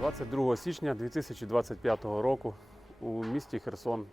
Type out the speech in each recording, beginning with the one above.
22 січня 2025 року у місті Херсон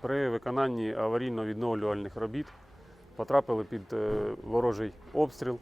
при виконанні аварійно-відновлювальних робіт потрапили під е, ворожий обстріл.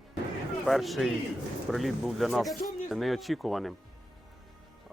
Перший приліт був для нас неочікуваним.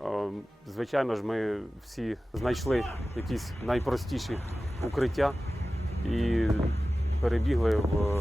Е, Звичайно ж, ми всі знайшли якісь найпростіші укриття і перебігли в,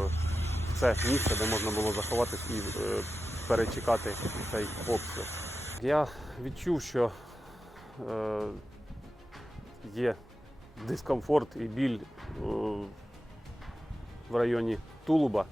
це місце, де можна було заховатись і е, перечекати цей обстріл. Я відчув, що е, є дискомфорт і біль е, в районі Тулуба.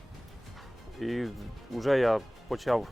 І вже я почав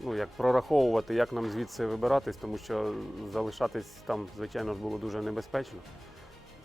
ну, як прораховувати, як нам звідси вибиратись, тому що залишатись там, звичайно, ж було дуже небезпечно.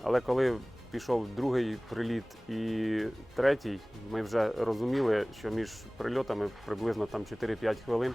Але коли пішов другий приліт і третій, ми вже розуміли, що між прильотами приблизно там 4-5 хвилин.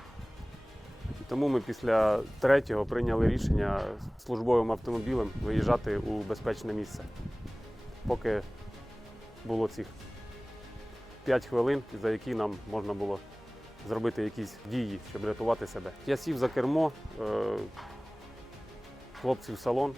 Тому ми після третього прийняли рішення службовим автомобілем виїжджати у безпечне місце. Поки було цих 5 хвилин, за які нам можна було зробити якісь дії, щоб рятувати себе. Я сів за кермо, е, хлопці в салон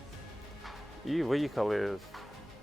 і виїхали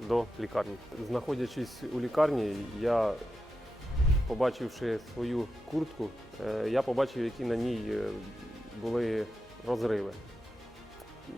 до лікарні. Знаходячись у лікарні, я, побачивши свою куртку, е, я побачив, які на ній е, були розриви.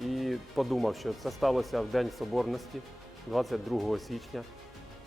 І подумав, що це сталося в День Соборності, 22 січня.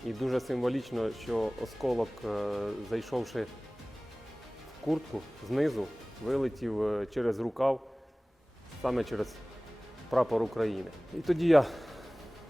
І дуже символічно, що осколок, е, зайшовши в куртку знизу, вилетів е, через рукав, саме через прапор України. І тоді я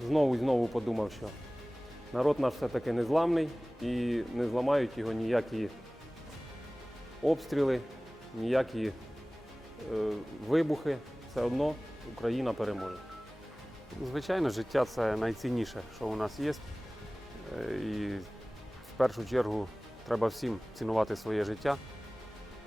знову і знову подумав, що народ наш все-таки незламний і не зламають його ніякі обстріли, ніякі вибухи. Все одно Україна переможе. Звичайно, життя це найцінніше, що у нас є. Е, І в першу чергу треба всім цінувати своє життя,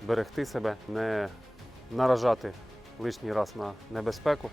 берегти себе, не наражати лишній раз на небезпеку.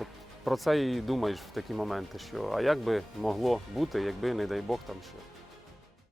От про це і думаєш в такі моменти, що а як би могло бути, якби, не дай Бог, там що